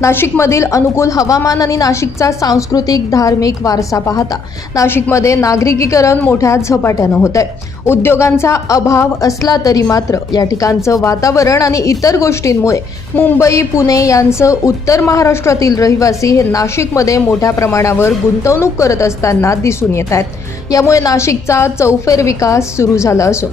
नाशिकमधील अनुकूल हवामान आणि नाशिकचा सांस्कृतिक धार्मिक वारसा पाहता. नाशिकमध्ये नागरिकीकरण मोठ्या झपाट्यानं होत आहे उद्योगांचा अभाव असला तरी मात्र या ठिकाणचं वातावरण आणि इतर गोष्टींमुळे मुंबई पुणे यांचं उत्तर महाराष्ट्रातील रहिवासी हे नाशिकमध्ये मोठ्या प्रमाणावर गुंतवणूक करत असताना दिसून येत आहेत. यामुळे नाशिकचा चौफेर विकास सुरू झाला असून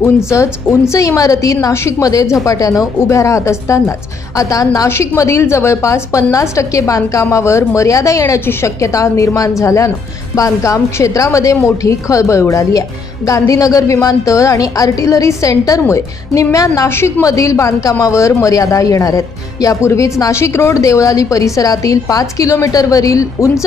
उंचच उंच इमारती नाशिकमध्ये झपाट्यानं उभ्या राहत असतानाच. आता नाशिकमधील जवळपास पन्नास टक्के बांधकामावर मर्यादा येण्याची शक्यता निर्माण झाल्यानं बांधकाम क्षेत्रामध्ये मोठी खळबळ उडाली आहे. गांधीनगर विमानतळ आणि आर्टिलरी सेंटरमुळे निम्म्या नाशिकमधील बांधकामावर मर्यादा येणार आहेत. यापूर्वीच नाशिक रोड देवळाली परिसरातील पाच किलोमीटरवरील उंच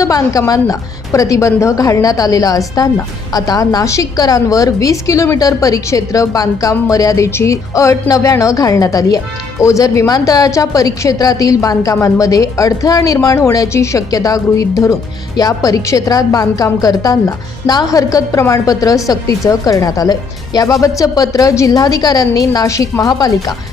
बांधकामांना प्रतिबंध घालण्यात आलेला असताना आता नाशिककरांवर वीस किलोमीटर परिक्षेत्र बांधकाम मर्यादेची अट नव्यानं घालण्यात आली आहे. ओझर विमानतळाच्या परिक्षेत्रातील बांधकामांमध्ये अडथळा निर्माण होण्याची शक्यता गृहीत धरून या परिक्षेत्रात बांधकाम करताना ना हरकत प्रमाणपत्र सक्तीचं करण्यात आलंय. याबाबतचं पत्र जिल्हाधिकाऱ्यांनी नाशिक महापालिका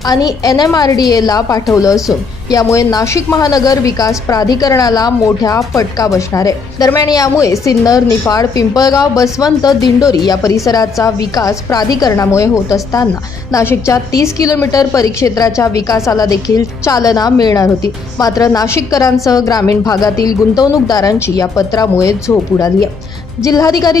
आणि एन एम आर डी एला पाठवलं असून यामुळे नाशिक महानगर विकास प्राधिकरणाला मोठ्या फटका बसणार आहे. दरम्यान यामुळे सिन्नर निफाड पिंपळगाव बसवंत दिंडोरी या परिसराचा विकास प्राधिकरणामुळे होत असताना नाशिकच्या तीस किलोमीटर परिक्षेत्राच्या विकासाला देखील चालना मिळणार होती. मात्र नाशिककरांसह ग्रामीण भागातील गुंतवणूकदारांची या पत्रामुळे झोप उडाली आहे. जिल्हाधिकारी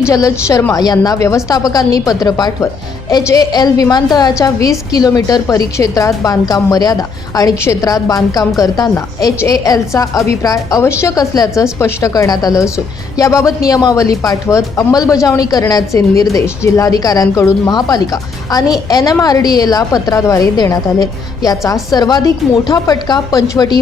जलज शर्मा यांना व्यवस्थापकांनी पत्र पाठवत एच ए एल विमानतळाच्या वीस किलोमीटर परिक्षेत्रात बांधकाम मर्यादा आणि क्षेत्रात बांधकाम करताना एच ए एलचा अभिप्राय आवश्यक असल्याचं स्पष्ट करण्यात आलं असून याबाबत नियमावली पाठवत अंमलबजावणी करण्याचे निर्देश जिल्हाधिकाऱ्यांकडून महापालिका आणि एन एम आर डी एला पत्राद्वारे देण्यात आले. याचा सर्वाधिक मोठा फटका Panchavati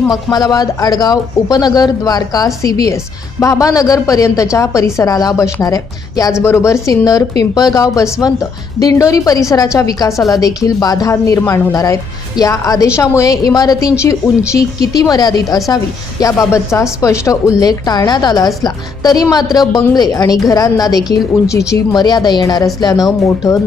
Makhmalabad Adgaon Upnagar Dwarka C B S Bhabanagar पर्यंतच्या परिसराला बसणार आहे. याचबरोबर सिन्नर पिंपळगाव बसवंत दिंडोरी परिसराच्या विकासाला देखील बाधा निर्माण होणार आहेत या आदेशामुळे इमारतींची उंची किती मर्यादित असावी याबाबतचा स्पष्ट उल्लेख टाळण्यात आला असला तरी मात्र बंगले आणि घरांना देखील उंचीची मर्यादा येणार असल्यानं मोठं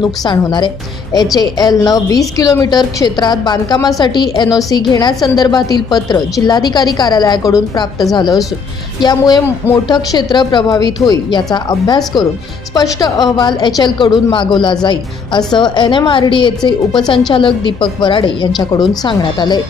नुकसान होणार आहे. एच ए एलनं वीस किलोमीटर क्षेत्रात बांधकामासाठी एन ओ सी घेण्यासंदर्भातील पत्र जिल्हाधिकारी कार्यालयाकडून प्राप्त झालं असून यामुळे मोठं क्षेत्र प्रभावित होईल याचा अभ्यास करून स्पष्ट अहवाल एच एलकडून मागवला जाईल असं एन एम आर डी एचे उपसंचालक दीपक वराडे यांच्याकडून सांगण्यात आले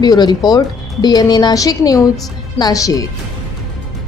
bureau report D N A Nashik news Nashik.